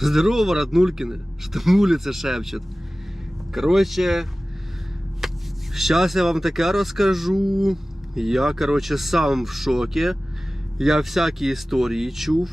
Здорово, роднулькины, что улица шепчет. Короче, сейчас я вам таке розкажу. Я, короче, сам в шокі. Я всякі історії чув.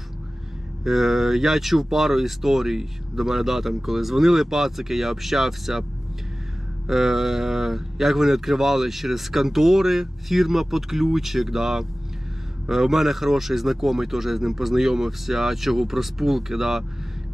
Е, я чув пару історій до мене, да, там, коли дзвонили пацики, я общався. Е, як вони відкривали через контори, фірма під ключик. Да. Е, У мене хороший знайомий, теж з ним познайомився, чого про спулки, да.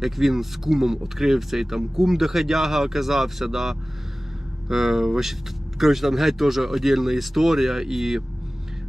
Як він з кумом відкрив цей там кум доходяга оказався. Да. Е, коротше, там геть теж отдельна історія, і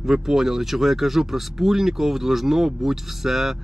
ви поняли, чого я кажу про спульників, должно бути все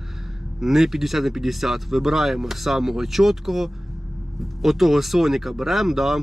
не 50 на 50. Вибираємо самого чіткого, отого Соніка беремо, да,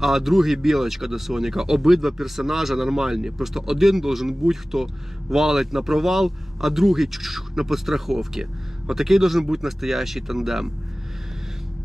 а другий білочка до Соніка. Обидва персонажа нормальні. Просто один должен бути, хто валить на провал, а другий на подстраховці. Отакий должен бути настоящий тандем.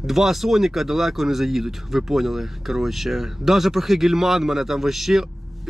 Два Соніка далеко не заїдуть, ви поняли. Коротше, даже про Хегельман мене там вообще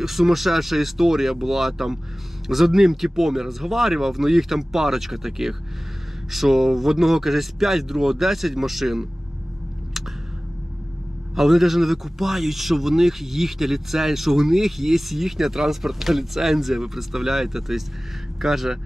сумасшедша історія була там. З одним типом я розговарював, але їх там парочка таких. Що в одного каже 5, в другого 10 машин. А вони навіть не викупають, що в них їхня ліцензія, що у них є їхня транспортна ліцензія, ви представляєте? Тобто, каже,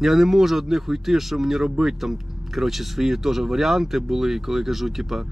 я не можу одних уйти, що мені робити. Там, коротше, свої теж варіанти були, коли кажу, типа,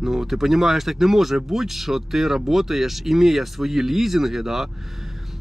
ну, ти розумієш, так не може бути, що ти працюєш, імея свої лізинги, да,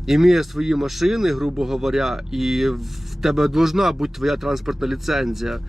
імея свої машини, грубо говоря, і в тебе должна бути твоя транспортна ліцензія.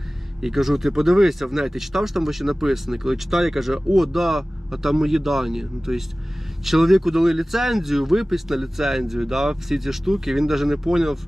І кажу, ти подивися в неї, ти читав, що там вообще написано? Коли читає, каже, о, да, а там мої дані. Ну, тобто, чоловіку дали ліцензію, випис на ліцензію, да, всі ці штуки, він навіть не зрозумів,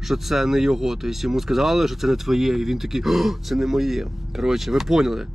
що це не його. Тобто йому сказали, що це не твоє, і він такий, це не моє. Коротше, ви поняли.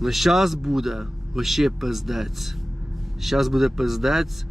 Ну зараз буде вообще пиздець. Зараз буде пиздець.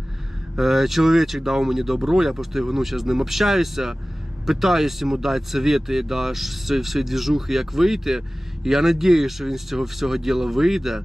Е, Чоловічик дав мені добро, я просто його ну, з ним общаюся. Питаюсь йому дати совєти да, цієї двіжухи, як вийти. І я сподіваюся, що він з цього всього діла вийде.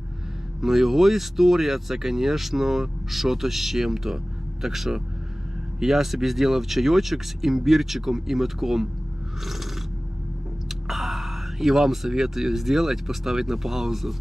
Ну його історія це, звісно, що-то з чим-то. Так що я собі зробив чайочок з імбірчиком і метком. І вам советую зробити, поставити на паузу.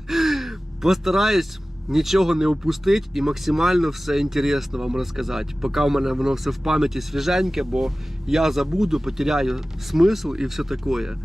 Постараюсь нічого не упустити і максимально все інтересно вам розказати. Поки в мене воно все в пам'яті свіженьке, бо я забуду, потеряю смисл і все таке.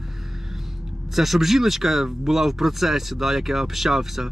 Це щоб жіночка була в процесі, да, як я общався,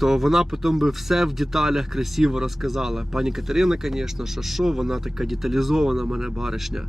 то вона потім би все в деталях красиво розказала. Пані Катерина, звісно, що що, вона така деталізована в мене баришня.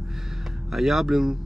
А я, блін,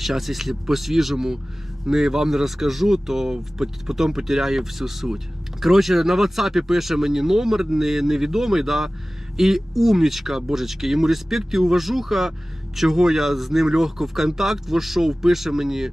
зараз, якщо по-свіжому не, вам не розкажу, то потім потеряю всю суть. Коротше, на WhatsApp пише мені номер не, невідомий, да, і умнічка, божечки, йому респект і уважуха, чого я з ним легко в контакт вошов, пише мені.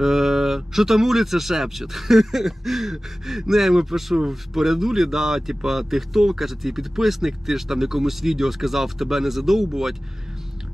Е, що там вулиця шепчуть. ну, я йому пишу в порядулі, да, типа, ти хто, каже, ти підписник, ти ж там в якомусь відео сказав тебе не задовбувати.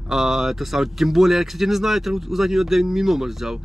А, те саме, тим більше, я, кстати, не знаю, узнати, де він мій номер взяв.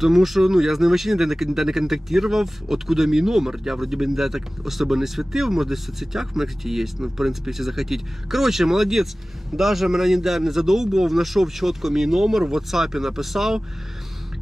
Тому що ну, я з ним вообще ніде, не- не контактував, откуда мій номер. Я вроді би ніде так особо не світив, може десь в соцсетях в мене, кстати, є. Ну, в принципі, якщо захотіть. Коротше, молодець. Даже мене ніде не задовбував, знайшов чітко мій номер, в WhatsApp написав.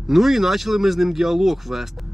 Ну і почали ми з ним діалог вести.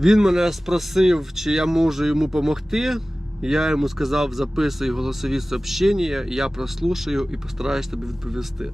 Він мене спросив, чи я можу йому допомогти. Я йому сказав, записуй голосові сообщення, я прослушаю і постараюсь тобі відповісти.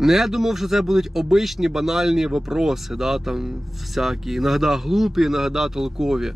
Я думав, що це будуть обичні банальні вопроси, да, там всякі, іноді глупі, іноді толкові.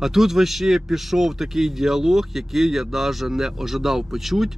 А тут вообще пішов такий діалог, який я навіть не ожидав почути.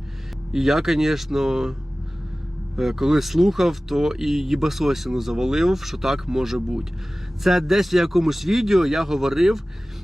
І я, звісно, коли слухав, то і їбасосіну завалив, що так може бути. Це десь в якомусь відео я говорив.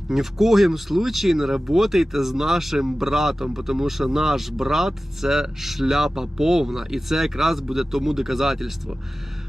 Ні в коїм случаї не работайте з нашим братом, тому що наш брат це шляпа повна, і це якраз буде тому доказательство.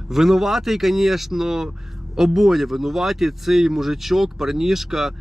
Винуватий, звісно, обоє винуваті. Цей мужичок, парнішка,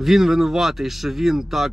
він винуватий, що він так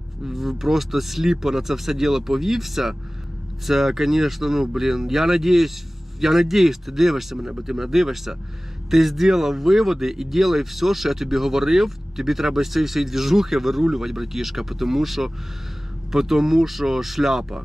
просто сліпо на це все діло повівся. Це, звісно, ну блін. Я надіюсь, я надіюсь, ти дивишся мене, бо ти мене дивишся. Ти зробив виводи і ділай все, що я тобі говорив. Тобі треба з цієї всієї двіжухи вирулювати, братішка, тому що, тому що шляпа.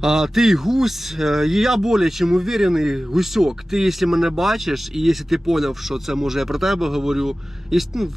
А ти гусь, е, і я більше чим уверений, гусьок. Ти, якщо мене бачиш, і якщо ти зрозумів, що це може я про тебе говорю, якщо, ну,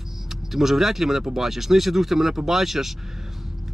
ти може вряд ли мене побачиш. Ну, якщо вдруг ти мене побачиш,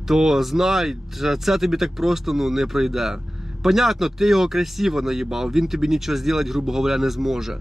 то знай, це- тобі так просто ну, не пройде. Понятно, ти його красиво наїбав, він тобі нічого зробити, грубо говоря, не зможе.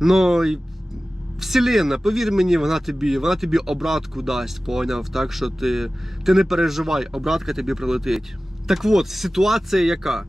Ну, Вселенна, повір мені, вона тобі, вона тобі обратку дасть, поняв. Так що ти, ти не переживай, обратка тобі прилетить. Так от, ситуація яка?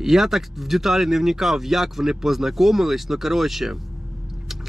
Я так в деталі не вникав, як вони познайомились, ну коротше,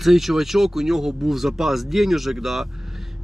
цей чувачок, у нього був запас денежок, да.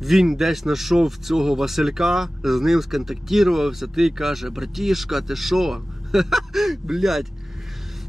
Він десь знайшов цього Василька, з ним сконтактувався, ти каже, братішка, ти що? Блять,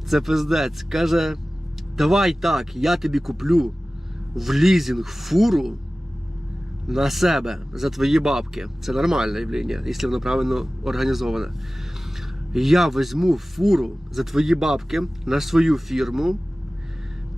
це пиздець. Каже, давай так, я тобі куплю в лізинг фуру на себе за твої бабки. Це нормальне явлення, якщо воно правильно організоване. Я візьму фуру за твої бабки на свою фірму.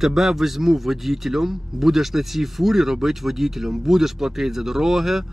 Тебе візьму водітелем, будеш на цій фурі робити водітелем, будеш платити за дороги,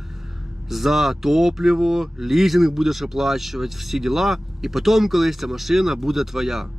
за топливо, лізинг будеш оплачувати, всі діла, і потім колись ця машина буде твоя.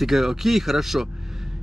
Каже, окей, хорошо.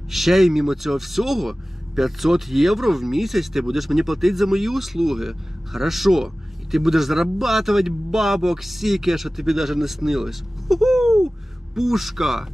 Ще й мимо цього всього 500 євро в місяць ти будеш мені платити за мої услуги. Хорошо. І ти будеш зарабатувати бабок сіки, що тобі навіть не снилось. Ху-ху! Пушка!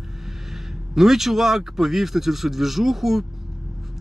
Ну і чувак повів на цю всю двіжуху,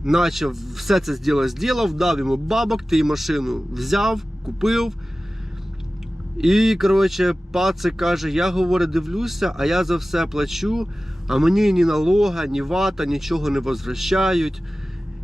начав все це зробив, дав йому бабок, ти машину взяв, купив. І, коротше, пацик каже: я говорю, дивлюся, а я за все плачу, а мені ні налога, ні вата, нічого не возвращають.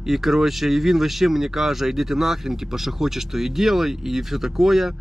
І, коротше, і він вообще мені каже, іди ти нахрен, типа, що хочеш, то і делай, і все таке.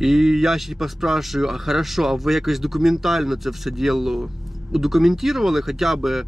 І я ще типа спрашиваю, а хорошо, а ви якось документально це все діло удокументували, хоча б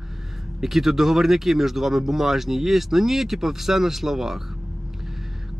якісь договорники між вами бумажні є? Ну ні, типа, все на словах.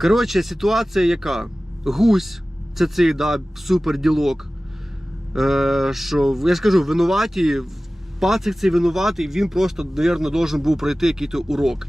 Коротше, ситуація яка? Гусь, це цей да, супер ділок. Е, що, я ж кажу, винуваті, пацик цей винуватий, він просто, мабуть, должен був пройти якийсь урок.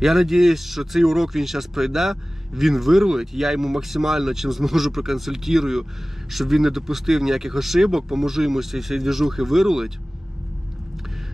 Я сподіваюся, що цей урок він зараз пройде, він вирулить, я йому максимально чим зможу проконсультую, щоб він не допустив ніяких ошибок, поможу йому з цієї двіжухи вирулить.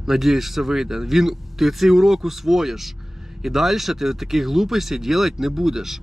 Надіюсь, все вийде. Він, ти цей урок усвоїш. І далі ти таких глупостей робити не будеш.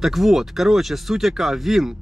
Так от, коротше, суть яка, він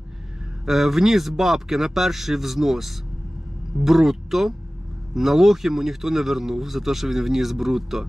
е, вніс бабки на перший взнос брутто. Налог йому ніхто не вернув за те, що він вніс брутто.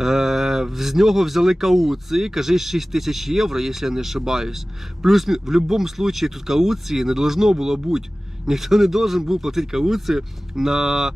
Е, з нього взяли кауції, кажи 6 тисяч євро, якщо я не ошибаюсь. Плюс в будь-якому випадку тут кауції не должно було бути. Ніхто не должен був платити кауцію на,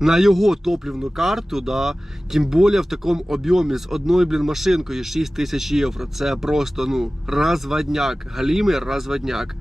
на його топливну карту, да, тим більше в такому об'ємі з одною блін, машинкою 6 тисяч євро. Це просто ну, розводняк, галімий розводняк.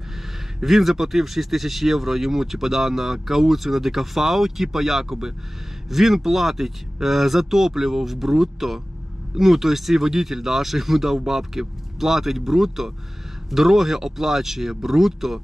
Він заплатив 6 тисяч євро йому, типу, да, на кауцію на ДКФАУ, типу, якоби. Він платить е, за топливо в брутто. Ну, тобто цей водитель, да, що йому дав бабки, платить брутто, дороги оплачує брутто,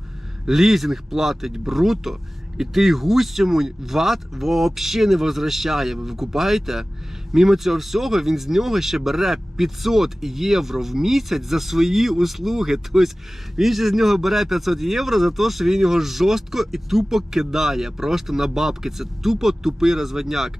лізинг платить брутто, і ти гусь цьому ват взагалі не возвращає. Ви викупаєте? Мімо цього всього він з нього ще бере 500 євро в місяць за свої услуги. Тобто він ще з нього бере 500 євро за те, що він його жорстко і тупо кидає. Просто на бабки. Це тупо тупий розводняк.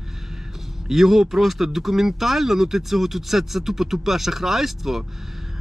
Його просто документально, ну ти цього тут це, це тупо тупе шахрайство.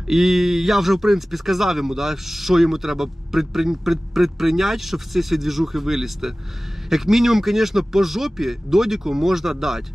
І я вже в принципі сказав йому, да, що йому треба предпри- пред- предприйняти, щоб з цієї двіжухи вилізти. Як мінімум, звісно, по жопі додіку можна дати,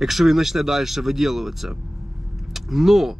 якщо він почне далі виділуватися. Но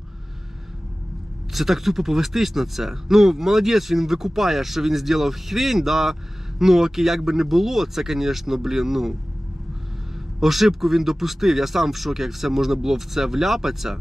це так тупо повестись на це. Ну, молодець, він викупає, що він зробив хрень, да. Ну, окей, як би не було, це, звісно, блін, ну. Ошибку він допустив. Я сам в шокі, як все можна було в це вляпатися.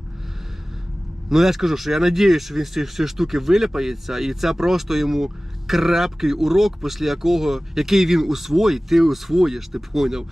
Ну, я скажу, що я надіюсь, що він з цієї штуки виляпається, і це просто йому крепкий урок, після якого, який він усвоїть, ти усвоїш, ти поняв.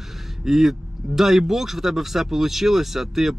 І дай Бог, що в тебе все вийшло, ти,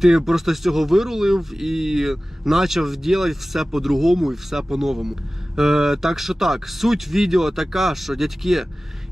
ти просто з цього вирулив і почав робити все по-другому і все по-новому. Е, так що так, суть відео така, що дядьки,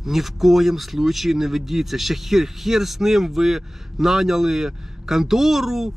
ні в коєм случаї не ведіться. Ще хер, хер з ним ви наняли контору,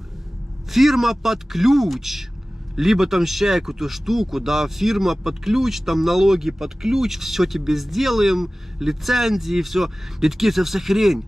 фірма під ключ. либо там ще якусь штуку, да, фірма під ключ, там налоги під ключ, все тебе сделаем, ліцензії, все. Дядьки, це все хрень.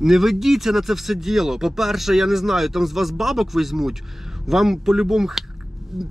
Не ведіться на це все діло. По-перше, я не знаю, там з вас бабок візьмуть, вам по-любому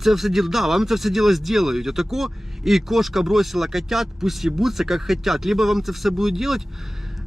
це все діло, да, вам це все діло сделають. Отако, і кошка бросила котят, пусть ебутся, как хотят. Либо вам це все будуть делать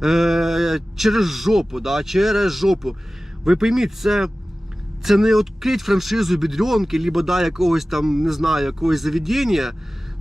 е, через жопу, да, через жопу. Ви пойміть, це, це не відкрить франшизу бідрьонки, либо да, якогось там, не знаю, якогось заведення,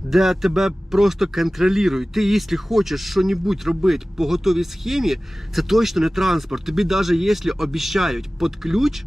де тебе просто контролюють. Ти, якщо хочеш що-небудь робити по готовій схемі, це точно не транспорт. Тобі навіть якщо обіцяють під ключ,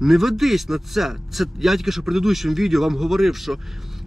не ведись на це. це. Я тільки що в предыдущому відео вам говорив, що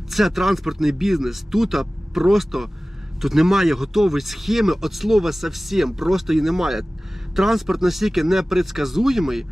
це транспортний бізнес. Тут просто тут немає готової схеми від слова совсем. Просто її немає. Транспорт настільки непредсказуємий,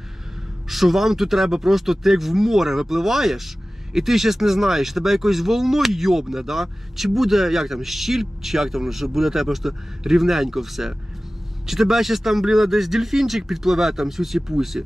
що вам тут треба просто ти як в море випливаєш, і ти щас не знаєш, тебе якоюсь волною йобне, да? чи буде як там щіль, чи як там, що буде тебе просто рівненько все. Чи тебе щас там, блін, десь дельфінчик підпливе там сюсі пусі.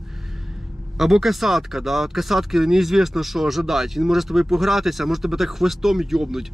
Або касатка, да? От касатки неізвісно, що ожидать. Він може з тобою погратися, може тебе так хвостом йобнуть,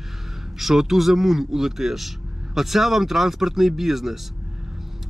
що ту за мун улетиш. Оце вам транспортний бізнес.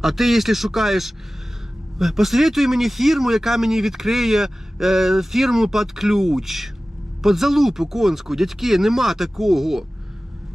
А ти, якщо шукаєш, «Е, посоветуй мені фірму, яка мені відкриє е, фірму під ключ. Під залупу конську, дядьки, нема такого.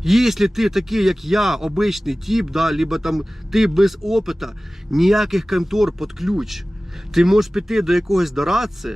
Якщо ти такий, як я, обичний тип, да, либо там ти без опита, ніяких контор під ключ. Ти можеш піти до якогось дорадця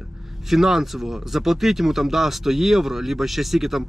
фінансового, заплатити йому там да, 100 євро, либо ще стільки там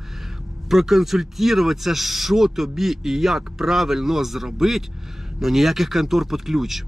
проконсультуватися, що тобі і як правильно зробити, ну ніяких контор під ключ.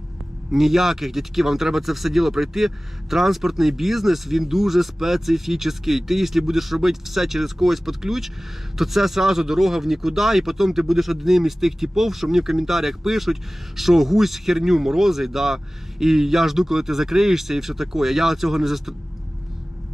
Ніяких, дядьки, вам треба це все діло пройти. Транспортний бізнес він дуже специфічний. Ти, якщо будеш робити все через когось під ключ, то це сразу дорога в нікуди, і потім ти будеш одним із тих типів, що мені в коментарях пишуть, що гусь херню морозить, да, і я жду, коли ти закриєшся і все таке. Я цього не застр...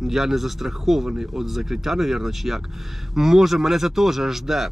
Я не застрахований від закриття, навірно, чи як. Може, мене це теж жде.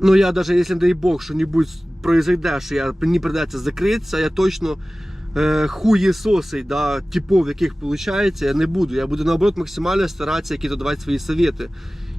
Ну, я навіть, якщо, дай Бог, що-небудь произойде, що я, мені придеться закритися, я точно е, хуєсосий, да, типов, яких виходить, я не буду. Я буду наоборот максимально старатися які-то давати свої совєти.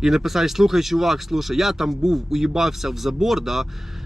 І написати, слухай, чувак, слушай, я там був, уїбався в забор, да,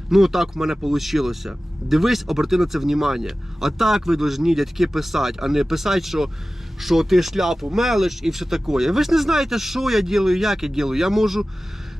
ну так в мене вийшло. Дивись, оберти на це внимання. А так ви повинні дядьки писати, а не писати, що, що ти шляпу мелиш і все таке. Ви ж не знаєте, що я ділаю, як я ділаю. Я можу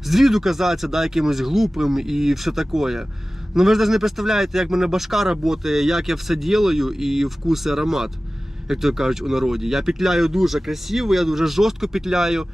звіду казатися, да, якимось глупим і все таке. Ну ви ж навіть не представляєте, як в мене башка працює, як я все ділаю і вкус і аромат, як то кажуть у народі. Я петляю дуже красиво, я дуже жорстко петляю.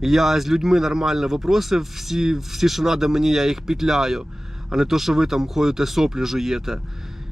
Я з людьми нормально вопроси, всі, всі що треба мені, я їх петляю, а не то, що ви там ходите соплі жуєте.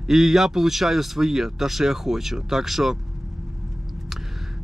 І я получаю своє, те, що я хочу. Так що.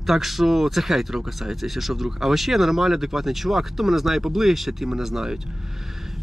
Так що це хейтерів касається, якщо що вдруг. А вообще я нормальний, адекватний чувак. Хто мене знає поближче, ті мене знають.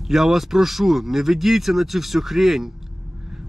Я вас прошу, не ведіться на цю всю хрень.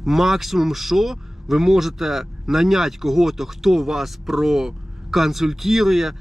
Максимум, що ви можете наняти кого-то, хто вас проконсультує,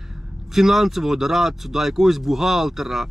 фінансового дорадцю, да, якогось бухгалтера,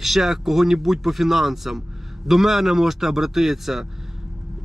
ще кого-небудь по фінансам. До мене можете обратитися.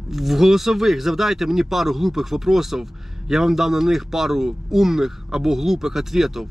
В голосових завдайте мені пару глупих вопросов, я вам дам на них пару умних або глупих ответов.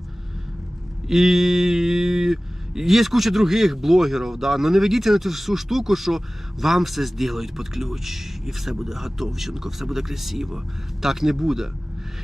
І є куча других блогерів, да, но не ведіться на цю всю штуку, що вам все зроблять під ключ, і все буде готовченко, все буде красиво. Так не буде.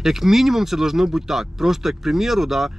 Як мінімум, це должно бути так. Просто як приміру, да,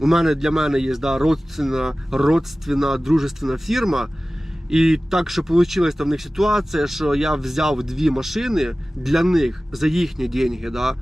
у мене для мене є да, родственна, родственна, дружественна фірма. І так, що вийшла там в них ситуація, що я взяв дві машини для них за їхні деньги, да,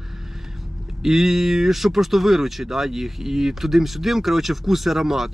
і щоб просто виручити да, їх. І туди-сюди, коротше, вкус і аромат.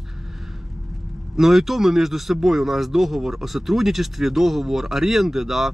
Ну і то ми між собою у нас договор о сотрудничестві, договор оренди, да.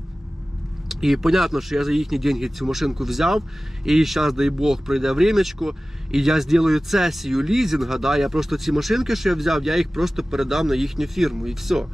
І понятно, що я за їхні деньги цю машинку взяв, і зараз, дай Бог, пройде времечко, і я зроблю цесію лізінга, да, я просто ці машинки, що я взяв, я їх просто передам на їхню фірму і все.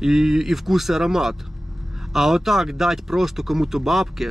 І, і вкус і аромат. А отак дати просто кому-то бабки,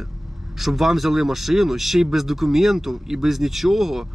щоб вам взяли машину, ще й без документів і без нічого.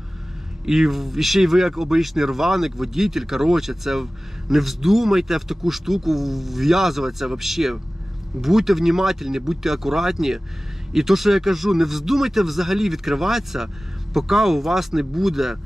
І, ще й ви як обичний рваник, водитель, коротше, це не вздумайте в таку штуку вв'язуватися взагалі. Будьте внимательні, будьте акуратні. І то, що я кажу, не вздумайте взагалі відкриватися, поки у вас не буде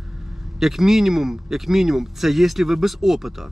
як мінімум, як мінімум, це якщо ви без опита.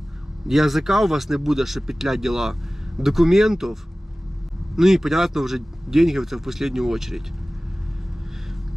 Язика у вас не буде, що петлять діла, документів, ну і, понятно, вже деньги це в останню очередь.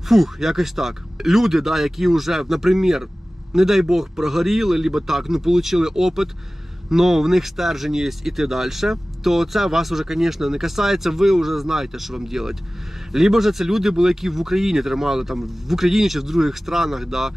Фух, якось так. Люди, да, які вже, наприклад, не дай Бог, прогоріли, либо так, ну, отримали опит, но в них стержень є іти далі, то це вас вже, звісно, не касається, ви вже знаєте, що вам робити. Либо ж це люди були, які в Україні тримали, там, в Україні чи в других странах, да,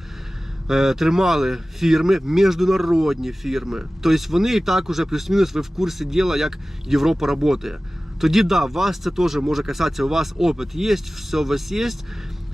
е, тримали фірми, міжнародні фірми. Тобто вони і так уже плюс-мінус ви в курсі діла, як Європа працює. Тоді да, вас це теж може касатися, у вас опит є, все у вас є,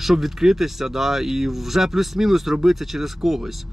щоб відкритися, да, і вже плюс-мінус робити через когось.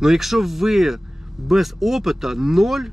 Ну якщо ви без опита ноль,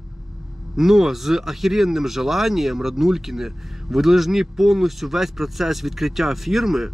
но з охеренним желанням, роднулькіне, ви повинні повністю весь процес відкриття фірми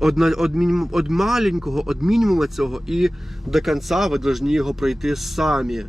од, од, од маленького, від мінімуму цього і до кінця ви повинні його пройти самі.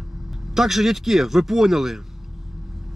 Так що, дядьки, ви поняли.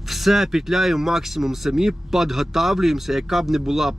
Все петляємо максимум самі, підготавлюємося, яка б не була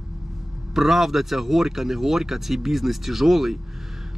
правда ця горька, не горька, цей бізнес тяжолий.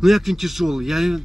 Ну як він тяжолий? Я...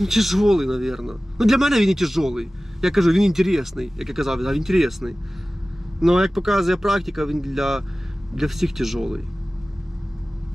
Він тяжолий, напевно. Ну для мене він і тяжолий. Я кажу, він інтересний, як я казав, він інтересний. Ну як показує практика, він для, для всіх тяжолий.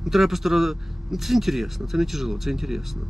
Ну, треба просто ну, Це інтересно, це не тяжело, це інтересно.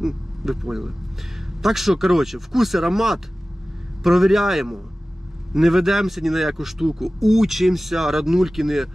Ну, Ви поняли. Так що, коротше, вкус аромат провіряємо, не ведемося ні на яку штуку, учимося, роднулькіни.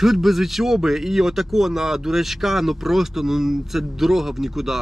Тут без учоби і отако на дурачка, ну просто ну, це дорога в нікуди.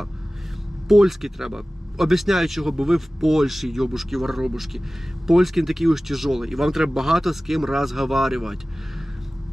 Польський треба. Об'ясняю, чого, бо ви в Польщі, йобушки, воробушки. Польський не такий уж тяжелий. І вам треба багато з ким розговарювати.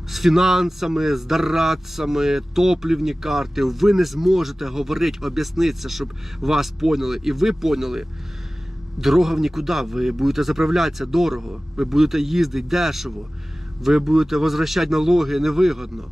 З фінансами, з дарадцями, топлівні карти. Ви не зможете говорити, об'яснитися, щоб вас поняли. І ви поняли. Дорога в нікуди. Ви будете заправлятися дорого, ви будете їздити дешево, ви будете возвращати налоги невигодно.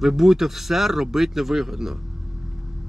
Ви будете все робити невигодно.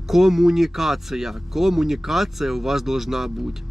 Комунікація. Комунікація у вас должна бути.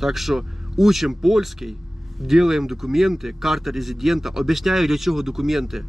Так що учим польський, делаем документи, карта резидента, об'ясняю, для чого документи.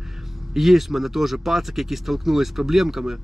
Є в мене теж пацики, які столкнулись з проблемками.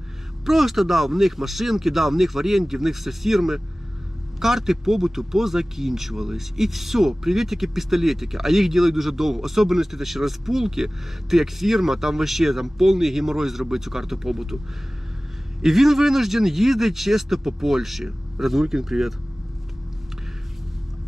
Просто дав в них машинки, дав в них в оренді, в них все фірми. Карти побуту позакінчувались. І все, привітики, пістолетики. А їх ділять дуже довго. Особливо ти ще через пулки, ти як фірма, там вообще там повний геморой зробити цю карту побуту. І він винужден їздить чисто по Польщі. Радулькін, привіт.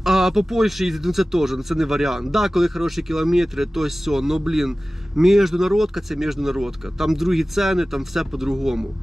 А по Польщі їздити, ну це теж, ну це не варіант. Да, коли хороші кілометри, то все, ну блін, міжнародка це міжнародка. Там другі ціни, там все по-другому.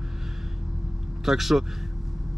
Так що,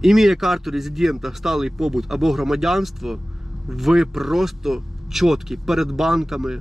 імея карту резидента, сталий побут або громадянство, ви просто чіткі перед банками,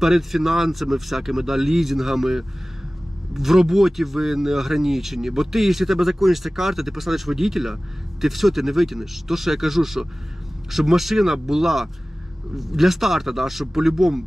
перед фінансами всякими, да, лізингами. В роботі ви не ограничені. Бо ти, якщо тебе закінчиться карта, ти посадиш водителя, ти все, ти не витягнеш. То, що я кажу, що щоб машина була для старту, да, щоб по-любому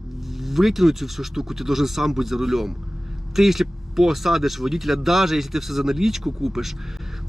витягнути цю всю штуку, ти должен сам бути за рулем. Ти, якщо посадиш водителя, навіть якщо ти все за налічку купиш,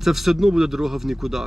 це все одно буде дорога в нікуди.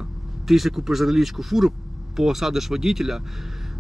Ти, якщо купиш за налічку фуру, посадиш водителя,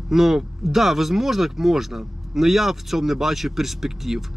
ну, да, возможно, можна, але я в цьому не бачу перспектив.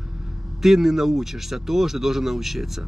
Ти не научишся того, що ти должен навчитися.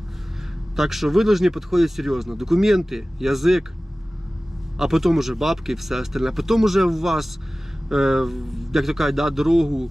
Так що ви повинні підходити серйозно. Документи, язик, а потім уже бабки і все остальне. Потім уже у вас, е, як то кажуть, да, дорогу,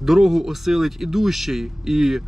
дорогу осилить ідущий, і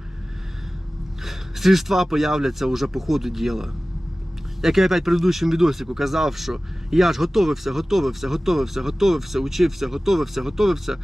средства появляться уже по ходу діла. Як я опять в предыдущому відосику казав, що я ж готовився, готовився, готовився, готовився, учився, готовився, готовився.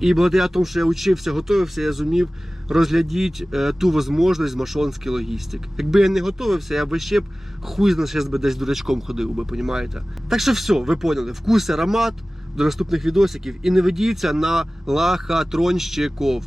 І благодаря тому, що я учився, готовився, я зумів розглядіти е, ту можливість з машонський логістик. Якби я не готовився, я би ще б хуй зараз би десь дурачком ходив би, понімаєте? Так що все, ви поняли, вкус, аромат до наступних відосиків і не ведіться на лахатронщиков.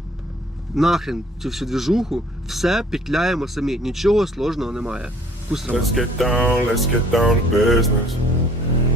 Нахрен цю всю движуху, все петляємо самі, нічого сложного немає. Let's get down, let's get down to business.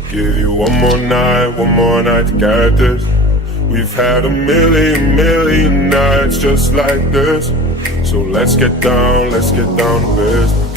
Give you one more night, one more night to get this. We've had a million, million nights just like this. So let's get down, let's get down to business.